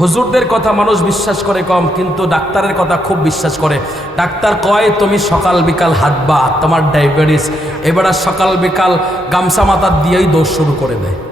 হুজুরদের কথা মানুষ বিশ্বাস করে কম, কিন্তু ডাক্তারের কথা খুব বিশ্বাস করে। ডাক্তার কয়, তুমি সকাল বিকাল হাতবা তোমার ডায়াবেটিস। এবার সকাল বিকাল গামছা মাথা দিয়েই দোষ শুরু করে দেয়।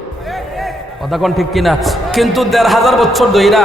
কথা কোন ঠিক কিনা? কিন্তু দেড় হাজার বছর ধইরা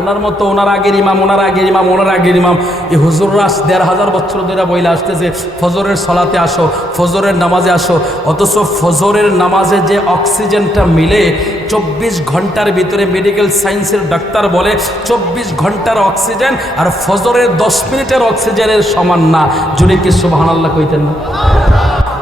ওনার মতো ওনার আগের ইমাম, ওনার আগের ইমাম, ওনার আগের ইমাম এই হুজুররা দেড় হাজার বছর ধইরা বইলে আসতেছে, ফজরের সলাতে আসো, ফজরের নামাজে আসো, অথচ ফজরের নামাজে যে অক্সিজেনটা মিলে চব্বিশ ঘণ্টার ভিতরে মেডিকেল সায়েন্সের ডাক্তার বলে, চব্বিশ ঘণ্টার অক্সিজেন আর ফজরের দশ মিনিটের অক্সিজেনের সমান না। যদি কি সুবাহান আল্লাহ কইতেন না?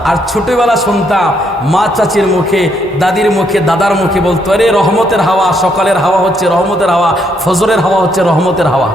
আর ছোটবেলা শুনতাম মা চাচির মুখে, দাদির মুখে, দাদার মুখে বলতো, আরে, রহমতের হাওয়া, সকালের হাওয়া হচ্ছে রহমতের হাওয়া, ফজরের হাওয়া হচ্ছে রহমতের হাওয়া।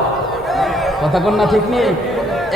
কথা কন না ঠিক নেই?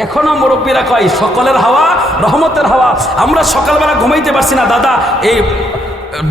এখনও মুরব্বীরা কয়, সকলের হাওয়া, রহমতের হাওয়া। আমরা সকালবেলা ঘুমাইতে পারছি না, দাদা, এই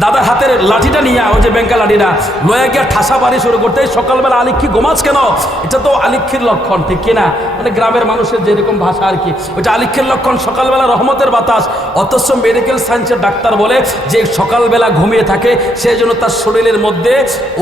দাদার হাতের লাঠিটা নিয়ে ওই যে ব্যাংকা লাঠিটা। লয়ে গিয়ে ঠাসা বাড়ি শুরু করতে সকালবেলা আলিক্ষি গোমাজ কেন? এটা তো আলিক্ষির লক্ষণ, ঠিক কিনা? মানে গ্রামের মানুষের যেরকম ভাষা আর কি। ওইটা আলিক্ষির লক্ষণ, সকালবেলা রহমতের বাতাস, অথচ মেডিকেল সায়েন্সের ডাক্তার বলে যে সকালবেলা ঘুমিয়ে থাকে সেই জন্য তার শরীরের মধ্যে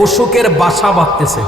অসুখের বাসা বাঁধতেছে।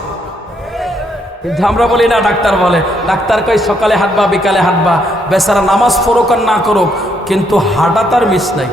কিন্তু আমরা বলি না, ডাক্তার বলে, ডাক্তার কয় সকালে হাঁটবা, বিকালে হাঁটবা। বেচারা নামাজ আর না করুক, কিন্তু হাঁটা তার মিস নাই।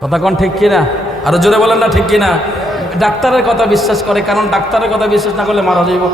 কথা কোন ঠিক কিনা? আরও জোরে বলেন না ঠিক কিনা? ডাক্তারের কথা বিশ্বাস করে, কারণ ডাক্তারের কথা বিশ্বাস না করলে মারা যাইব।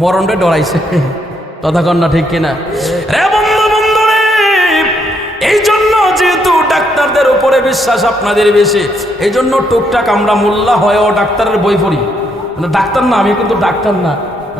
মরণটা ডরাইছে। কথা না ঠিক কিনা? রে বন্ধু বন্ধু এই জন্য যেহেতু ডাক্তারদের উপরে বিশ্বাস আপনাদের বেশি এই জন্য টুকটাক আমরা মোল্লা হয়েও ডাক্তারের বই পড়ি। মানে ডাক্তার না, আমি কিন্তু ডাক্তার না।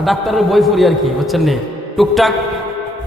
ডাক্তারের বই পড়ি আর কি, বুঝছেন নি? টুকটাক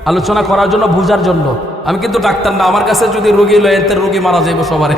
আলোচনা করার জন্য, বোঝার জন্য। আমি কিন্তু ডাক্তার না, আমার কাছে যদি রোগী লয়, এতে রোগী মারা যাইব সবারে।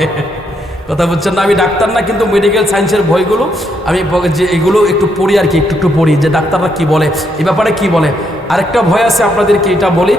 কথা বলছেন না? আমি ডাক্তার না, কিন্তু মেডিকেল সায়েন্সের বইগুলো আমি যে এগুলো একটু পড়ি আর কি, একটু একটু পড়ি, যে ডাক্তাররা কি বলে এ ব্যাপারে কি বলে। আরেকটা ভয় আছে আপনাদেরকে, এটা বলি।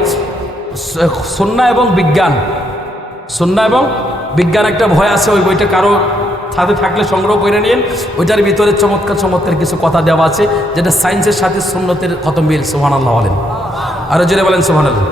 সন্না এবং বিজ্ঞান। সন্না এবং বিজ্ঞান একটা ভয় আছে, ওই বইটা কারও সাথে থাকলে সংগ্রহ করে নিন। ওইটার ভিতরে চমৎকার চমৎকার কিছু কথা দেওয়া আছে, যেটা সায়েন্সের সাথে সুন্নতের কত মিল সোহান আল্লাহ বলেন। আরও জোরে বলেন সোহান আল্লাহ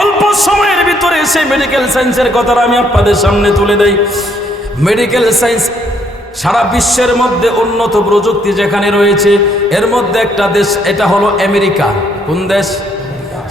অল্প সময়ের ভিতরে সেই মেডিকেল সায়েন্সের কথাটা আমি আপনাদের সামনে তুলে দেই। মেডিকেল সায়েন্স সারা বিশ্বের মধ্যে উন্নত প্রযুক্তি যেখানে রয়েছে, এর মধ্যে একটা দেশ, এটা হলো আমেরিকা। কোন দেশ?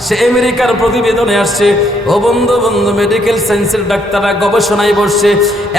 সে আমেরিকার প্রতিবেদনে আসছে, ও বন্ধু বন্ধু মেডিকেল সায়েন্সের ডাক্তাররা গবেষণায় বসছে,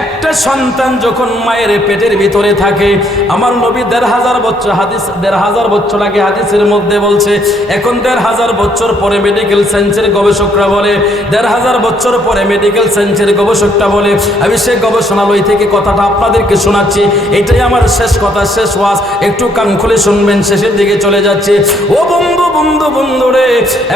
একটা সন্তান যখন মায়ের পেটের ভিতরে থাকে, আমার নবী দেড় হাজার বছর হাদিস, দেড় হাজার বছর আগে হাদিসের মধ্যে বলছে, এখন দেড় হাজার বছর পরে মেডিকেল সায়েন্সের গবেষকরা বলে, দেড় হাজার বছর পরে মেডিকেল সায়েন্সের গবেষকটা বলে, আমি সে গবেষণালয় থেকে কথাটা আপনাদেরকে শোনাচ্ছি, এটাই আমার শেষ কথা, শেষ ওয়াজ, একটু কান খুলে শুনবেন, শেষের দিকে চলে যাচ্ছে। ও বন্ধু বন্ধু বন্ধু রে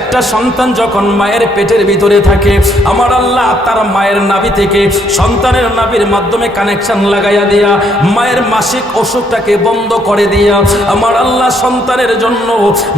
একটা সন্তান যখন মায়ের পেটের ভিতরে থাকে, আমার আল্লাহ তার মায়ের নাভি থেকে সন্তানের নাভির মাধ্যমে কানেকশন লাগাইয়া দিয়া, মায়ের মাসিক অসুখটাকে বন্ধ করে দিয়া, আমার আল্লাহ সন্তানের জন্য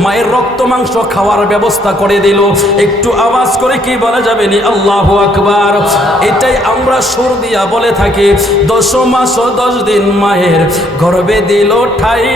মায়ের রক্ত মাংস খাওয়ার ব্যবস্থা করে দিল। একটু আওয়াজ করে কি বলা যাবে নি? আল্লাহ আকবার। এটাই আমরা সুর দিয়া বলে থাকি। দশ মাস দশ দিন মায়ের গর্বে দিল ঠাই,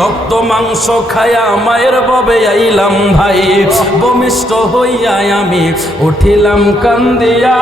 রক্ত মাংস খায়া মায়ের ববে আইলাম ভাই। বমিষ্ঠ হইয়া আমি উঠিলাম কান্দিয়া,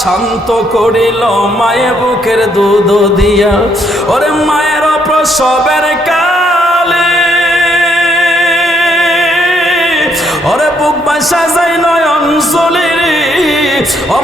শান্ত করিল মায়ে বুকের দুধ দিয়া। ওরে মায়ের প্রসবের কালে, ওরে বুক বাসা যাই নয়ন চলিরি।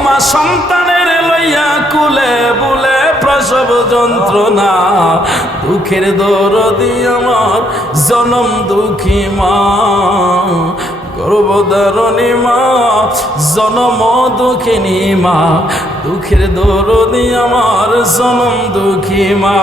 মা সন্তানের লইয়া কুলে বুলে প্রসব যন্ত্রণা, দুঃখের দরদি আমার, জনম দুঃখী মা। গর্ভধারণী মা, জনম দুঃখিনী মা, দুঃখের দরদি আমার জনম দুঃখী মা।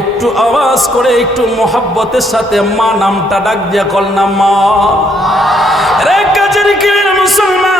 একটু আওয়াজ করে, একটু মোহাব্বতের সাথে মা নামটা ডাক দিয়া কল না মা। রে কাজের মুসলমান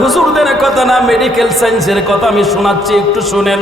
হুজুরদের কথা না মেডিকেল সায়েন্সের কথা আমি শোনাচ্ছি, একটু শুনেন।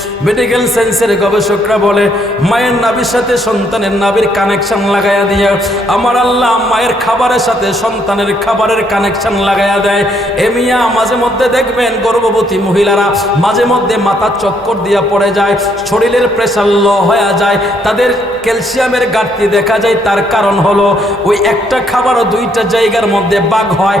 মেডিকেল সায়েন্সের গবেষকরা বলে, মায়ের নাভির সাথে সন্তানের নাভির কানেকশন লাগাইয়া দিয়ে, আমার আল্লাহ মায়ের খাবারের সাথে সন্তানের খাবারের কানেকশন লাগাইয়া দেয়। এমিয়া মাঝে মধ্যে দেখবেন গর্ভবতী মহিলারা মাঝে মধ্যে মাথার চক্কর দিয়া পড়ে যায়, শরীরের প্রেশার ল হয়ে যায়, তাদের ক্যালসিয়ামের ঘাটতি দেখা যায়, তার কারণ হলো ওই একটা খাবার দুইটা জায়গার মধ্যে বাঘ হয়,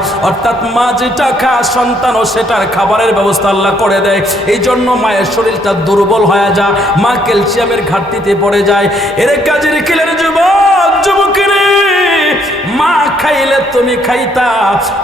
অর্থাৎ মা যেটা খায়, সন্তানও সেটার খাবারের ব্যবস্থা আল্লাহ করে দেয়। এই জন্য মায়ের শরীরটা দুর্বল হয়ে যা মা ক্যালসিয়ামের ঘাটতিতে পড়ে যায়। এর কাজের কিলের যুবক, যুবকের, মা খাইলে তুমি খাইতা।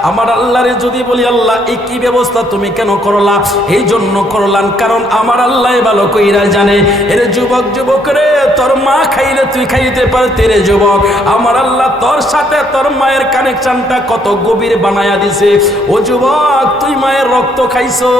আমার আল্লাহরে যদি বলি, আল্লাহ এই কি ব্যবস্থা তুমি কেন করলা? এই জন্য করলাম, কারণ আমার আল্লাহ ভালো কইরা জানে। এর যুবক যুবক রে, তোর মা খাইলে তুই খাইতে পারতে রে যুবক। আমার আল্লাহ তোর সাথে তোর মায়ের কানেকশনটা কত গভীর বানায়া দিছে। ও যুবক, তুই মায়ের রক্ত খাইছো।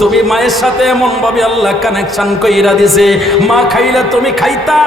তুমি মায়ের সাথে এমন ভাবে আল্লাহ কানেকশন কইরা দিছে। মা খাইলে তুমি খাইতা।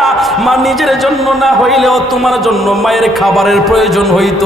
মা নিজের জন্য না হইলেও তোমার জন্য মায়ের খাবারের প্রয়োজন হইতো।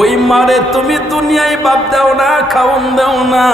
ওই মারে তুমি দুনিয়ায় বাদ দাও না, খাওন দাও না।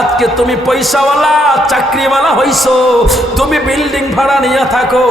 আজকে তুমি পয়সাওয়ালা, চাকরিওয়ালা হইছো। তুমি বিল্ডিং ভাড়া নিয়ে থাকো,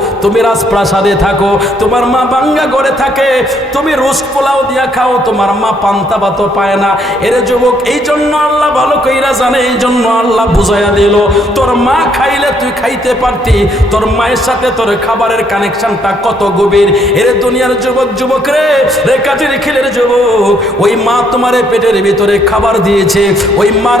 তুমি রাজপ্রাসাদে থাকো, তোমার মা বাঙ্গা গড়ে থাকে। তুমি রোজ পোলাও দিয়া খাও, তোমার মা পান্তা ভাত পায় না। এর যুবক, এই জন্য আল্লাহ ভালো কইরা জানে, এই জন্য আল্লাহ বুঝাইয়া দিল, তোর মা খাইলে তুই খাইতে পারতি, তোর মায়ের সাথে তোর খাবারের কানেকশনটা কত গভীর। এর দুনিয়ার যুবক যুবক রে রে কাজের খিলের যুবক, ওই মা তোমার পেটের ভিতরে খাবার দিয়েছে। ওই মার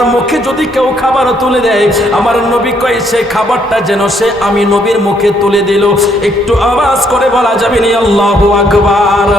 মুখে যদি কেউ খাবার তুলে দেয়, আমার নবী কয়, সে খাবারটা যেন সে আমি নবীর মুখে তুলে দিল। একটু আওয়াজ করে বলা যাবে নি, আল্লাহ আকবার।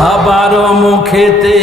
বাবার মুখেতে,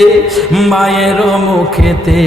মায়ের মুখেতে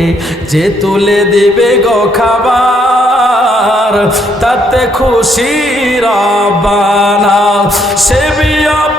যে তুলে দিবে গো খাবার, তাতে খুশি রাবানা সে বিয়া পিতাকে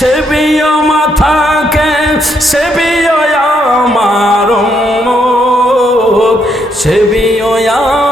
সে বিয়া মাথাকে সেবিও আমার সেবিও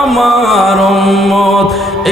আমার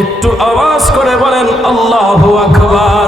একটু আওয়াজ করে বলেন আল্লাহ আকবার।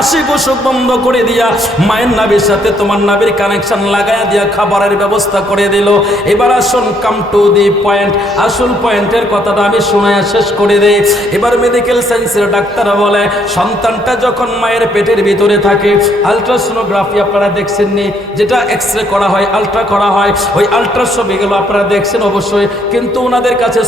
মাসিক অসুখ বন্ধ করে দিয়া মায়ের নাবির সাথে তোমার নাবির কানেকশন লাগাইয়া দিয়া খাবারের ব্যবস্থা করে দিল। এবার আসুন কাম টু দি পয়েন্ট আসল পয়েন্টের কথাটা আমি শোনায় শেষ করে দেই। এবার মেডিকেল সায়েন্সের ডাক্তাররা বলে, সন্তানটা যখন মায়ের পেটের ভিতরে থাকে আলট্রাসোনোগ্রাফি আপনারা দেখছেন নি যেটা এক্স রে করা হয় আলট্রা করা হয়, ওই আলট্রা ছবিগুলো আপনারা দেখছেন অবশ্যই, কিন্তু ওনাদের কাছে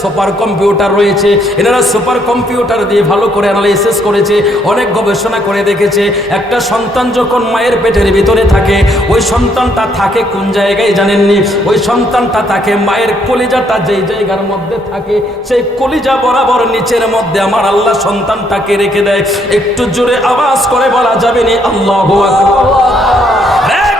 সুপার কম্পিউটার রয়েছে। এনারা সুপার কম্পিউটার দিয়ে ভালো করে অ্যানালাইসিস করেছে, অনেক গবেষণা করে দেখেছে। একটা সন্তান যখন মায়ের পেটের ভিতরে থাকে, ওই সন্তানটা থাকে কোন জায়গায় জানেননি? ওই সন্তানটা থাকে মায়ের কলিজাটা যেই জায়গার মধ্যে থাকে, সেই কলিজা বরাবর নিচের মধ্যে আমার আল্লাহ সন্তানটাকে রেখে দেয়। একটু জোরে আওয়াজ করে বলা যাবে নি, আল্লাহ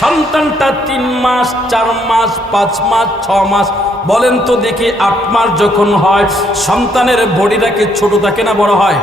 সন্তানটা তিন মাস, চার মাস, পাঁচ মাস, ছ মাস বলেন তো দেখি আট মাস যখন হয়, সন্তানের বডিটাকে ছোট থাকে না বড় হয়?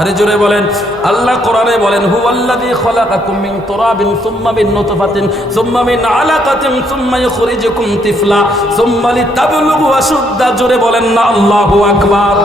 আরে জোরে বলেন। আল্লাহ কোরআনে বলেন হু আল্লাযী খালাকাকুম মিন তুরাবিন সুম্মা মিন নুতফাতিন, সুম্মা মিন আলাকাতিন সুম্মা ইখরিজুকুম তিফলা, সুম্মা লিতাবলুগু আশুদ্দা। জোরে বলেন না, আল্লাহু আকবার।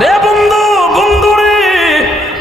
রে বন্ধু বন্ধু রে।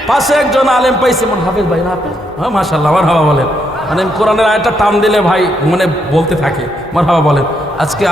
পাশে একজন আলেম পাইছি, মন হাফেজ ভাই না হাফেজ? হ্যাঁ মাশাআল্লাহ আমার হাওয়া বলেন। মানে কোরআনের আয়টা টান দিলে ভাই মানে বলতে থাকে আমার হাওয়া বলেন। আজকে